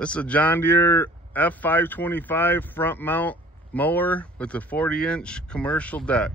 This is a John Deere F525 front mount mower with a 40 inch commercial deck.